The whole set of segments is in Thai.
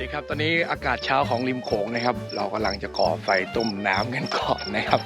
ดีครับ ตอนนี้อากาศเช้าของริมโขงนะครับ เรากำลังจะก่อไฟต้มน้ำกันก่อนนะครับ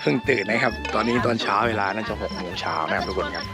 เพิ่งตื่นนะครับ ตอนนี้ตอนเช้าเวลาน่าจะหกโมงเช้านะครับทุกคนครับ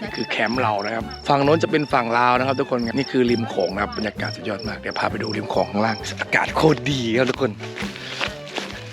นี่คือแคมป์เรานะครับ ฝั่งโน้นจะเป็นฝั่งลาวนะครับ ทุกคนครับนี่คือริมโขงนะครับบรรยากาศสุดยอดมาก เดี๋ยวพาไปดูริมโขงข้างล่าง อากาศโคตรดีครับทุกคน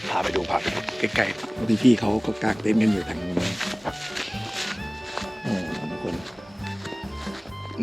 พาไปดูพาไปดูใกล้ๆพี่ๆเขาก็กางเต็นท์กันอยู่ทางนู้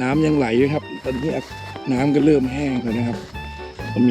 น้ำยังไหลอยู่ครับ ตอนนี้น้ำก็เริ่มแห้งแล้วนะครับ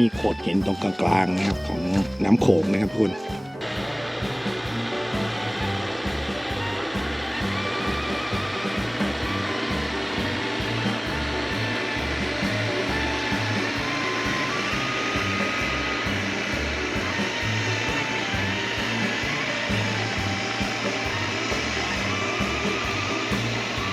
มีโขดเห็นตรงกลางๆนะครับของน้ำโขงนะครับทุกคน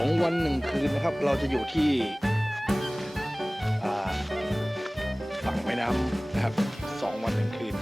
2 วันหนึ่งคืนนะครับ เราจะอยู่ที่ฝั่งแม่น้ำนะครับ 2 วันหนึ่งคืน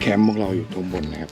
แคมป์ของเราอยู่ตรงบนนะครับ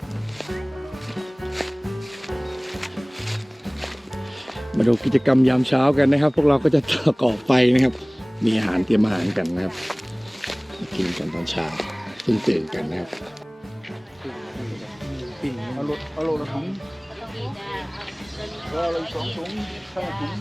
มาดูกิจกรรมยามเช้ากันนะครับ พวกเราก็จะก่อไฟนะครับ มีอาหารเตรียมอาหารกันนะครับ กินกันตอนเช้าตื่นเต้นกันนะครับปิ่งเอารถเอารถนะครับ ก็เลยสองถุงข้างถุง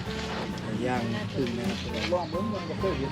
ย่างขึ้นนะครับลองเบิ้งมันก็เคยเห็น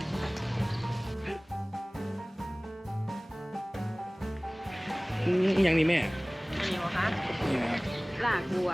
อย่างนี่แม่นี่เหรอคะนี่นะครับลากบัว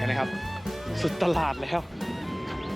กันนะครับ สุดตลาดแล้ว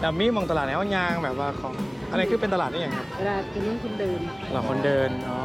แต่มีมองตลาดแล้วยางแบบว่าของอะไรคือเป็นตลาดนี่อย่างครับเวลาเป็นเรื่องคนเดินตลาดคนเดินอ๋อ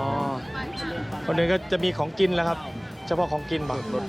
คนเดินก็จะมีของกินแล้วครับ เฉพาะของกินบางรถ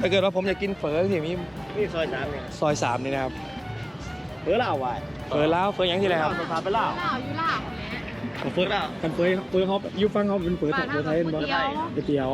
ถ้าเกิดว่าผมอยากกินเฝอที่มีนี่ซอยสามเนี่ยซอยสามนี่นะครับเฟือเราไว้เฝอแล้วเฝอหยังที่ไรครับพาไปเล่าล่าอยู่ล่าเฝอกันเฝอเฝอเขาอยูฟังเขาเป็นเฝอไทยเฝอไทยเป็นบ่เดียวก๋วยเตี๋ยว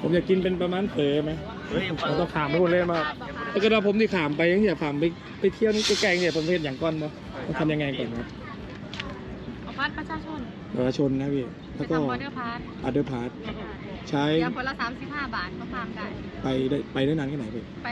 ผมอยากกินเป็นประมาณเฝอไหมเฮ้ยเราต้องขามไปคนเล่นมาก ถ้าเกิดว่าผมที่ขามไปยังอยากขามไปไปเที่ยวนี่ใกล้ๆเนี่ยผมเห็นอย่างก้อนบ่ต้องทำยังไงก่อนครับเอาพัดประชาชนประชาชนนะพี่ไปแล้วก็ทำบอร์เดอร์พาสอัดเดอร์พาร์ใช้เดี๋ยวคนละ35บาทก็ฟาร์มได้ไปได้ไปได้นานแค่ไหนพี่ไป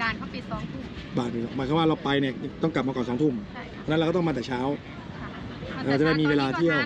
ด่านเขาปิดสองทุ่มบาทหนึ่งหมายความว่าเราไปเนี่ยต้องกลับมาก่อนสองทุ่มใช่ค่ะเพราะฉะนั้นเราก็ต้องมาแต่เช้าค่ะเราจะได้มีเวลาเที่ยว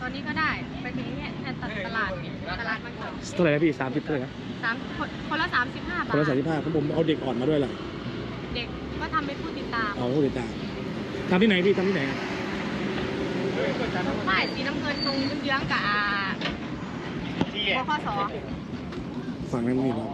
ตอนนี้ก็ได้ไปถึงเนี่ยแทนตลาดเนี่ย ตลาดมันเก่าเท่าไหร่นะพี่สามสิบเท่าไหร่นะสามคนคนละ35บาทคนละสามสิบห้าของผมเอาเด็กอ่อนมาด้วยแหละเด็กก็ทำเป็นผู้ติดตามเอาผู้ติดตามทำที่ไหนพี่ทำที่ไหนครับป้ายสีน้ำเงินตรงเยื้องๆกับอ่าที่บคสฝั่งนั้นมีครับ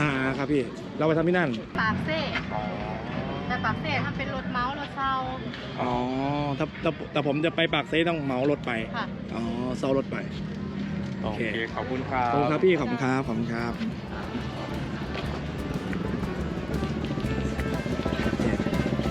อ่าครับพี่ เราไปทำที่นั่น ปากเซ่แต่ปากเซ่ถ้าเป็นรถเมาส์รถเช่าอ๋อถ้าแต่แต่ผมจะไปปากเซต้องเหมารถไปค่ะอ๋อเซารถไป โอเค ขอบคุณครัขอบคุณครับพี่ขอบคุณครับขอบคุณครับ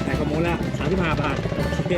แต่ขโมยละสามสิบห้าบาท โอเค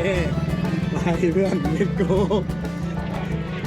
ไปเพื่อนเลตโก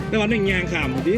แต่วันหนึ่งยางขามดิ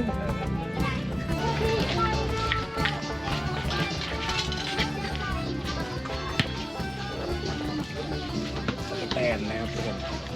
แตนนะครับทุกคน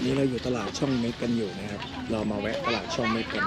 วันนี้เราอยู่ตลาดช่องเม็กกันอยู่นะครับ เรามาแวะตลาดช่องเม็กกัน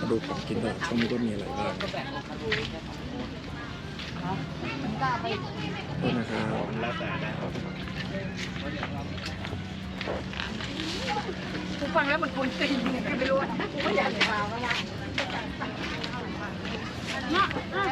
มาดูของกินตลาดช่องนี้ว่ามีอะไรบ้างโทษนะครับแล้วแต่นะกูฟังแล้วเหมือนคนตีนเนี่ยไม่รู้ว่ากูไม่อยากจะมาว่าเนาะอะ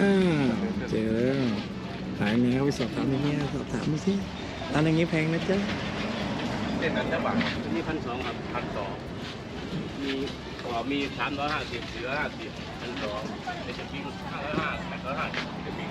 อ่าเจอแล้ว ขายแมวไปสอบถามอย่างเงี้ยสอบถามมาสิอันอย่างงี้แพงนะจ๊ะเส้นนั้นจะบังนี่พันสองครับพันสองมีกรอมีสามร้อยห้าสิบสี่ร้อห้าสิบพันสองไอจะปิ้งห้าร้อยห้าแปดร้อยห้าจะปิ้ง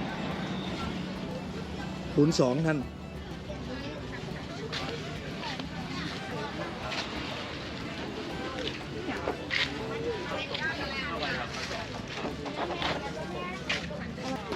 คูณสองท่าน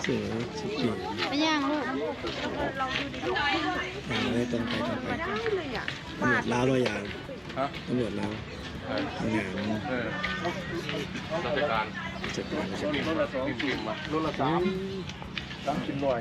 เสือชิบสี่ อย่างอะไรตรงไปตรงไปตำรวจลาวตัวอย่างฮะ ตำรวจลาวเออทำงานเออราชการจัดการจัดมีการรถละสองฟิล์มมารถละสามสามสิบร้อย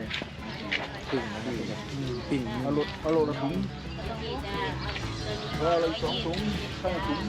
ปิ้งนะพี่ครับปิ้งเอารถเอารถละถุงเอาอะไรสองถุงข้างถุง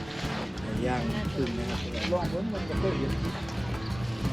ย่างปิ้งนะครับลองเหมือนมันจะเคยเห็น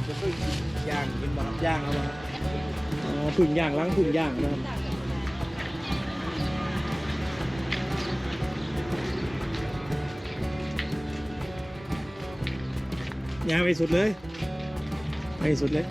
จะเคยกินย่างกินบ้างย่างเอาบ้าง อ๋อพึ่งย่างล้างผึ่งย่างนะครับย่างไปสุดเลยไปสุดเลย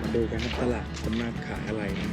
มาดูกันครับตลาดสำนักขายอะไรนะ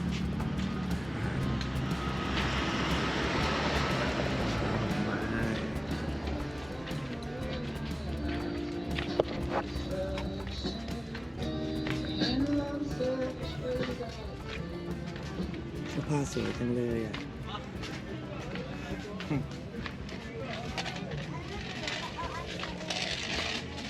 เสื้อผ้าสวยจังเลยอะ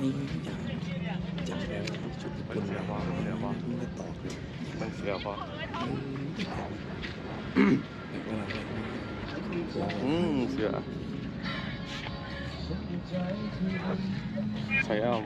นี่อย่างจังแล้วชุดญี่ปุ่นแล้วว่าเดี๋ยวว่าไม่ตอบเลยมันเสือพอแบบว่าอะไรอืมเสือ ใส่เอา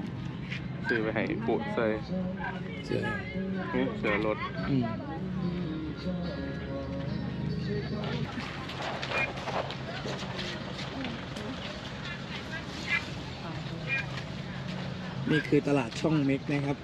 ซื้อไปให้ปุ๊ใส่เสื้อนี่เสือรถอืมนี่คือตลาดช่องเม็กนะครับ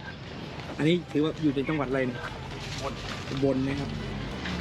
อันนี้ถือว่าอยู่ในจังหวัดอะไรเนี่ยอุบลนะครับ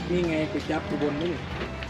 นี่ไงก๋วยจั๊บอุบลนี่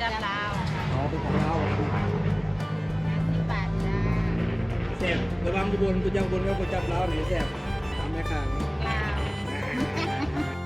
จับลาว อ๋อเป็นของเราสิบบาทจ้า แซ่บระวังอุบลก๋วยจั๊บอุบลกับก๋วยจั๊บลาวไหนแซ่บตามแม่ค้านะลาว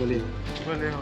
บริเพื่อนเร็ว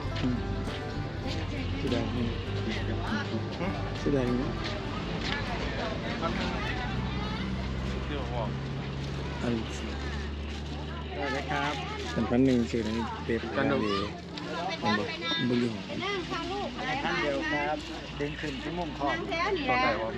สุดานี่สุดานี่เดี๋ยวบอกอันได้ครับสันพันหนึ่งสื่อในเว็บกันดีมันบอกบุญหอมนั่งค่ะลูกอะไรท่านคะเดียวครับดึงขึ้นที่มุมคอนั่งแท้นี่ต่อแหไปละว่า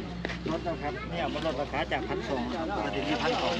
รถนะครับเนี่ยมันลดราคาจากพันสองมาถึงที่พันสอง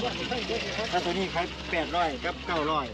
ถ้าตัวนี้ขายแปดร้อยกับเก้าร้อย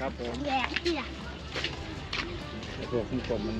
ครับผมแหลกเที่ยไอ้พวกข้างกลมมัน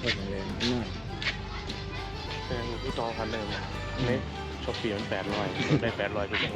ค่อยแข็งแรงนิดหน่อยแพงที่จองพันหนึ่งเนี่ยชอบเปลี่ยนแปดร้อยได้แปดร้อยไปอย่าง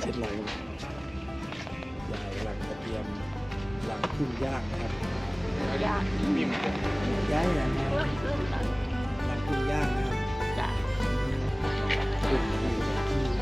เช็ดลอยกันยายกำลังจะเตรียมหลังขึ้นย่างนะครับมีหมดย้ายแล้วนะหลังขึ้นย่างนะครับขึ้นอยู่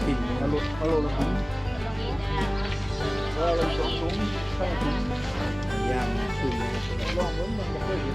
ปิ่นเอารถเอารถละ Rồi xuống xuống sang Giang, tìm, long lắm mà không có gì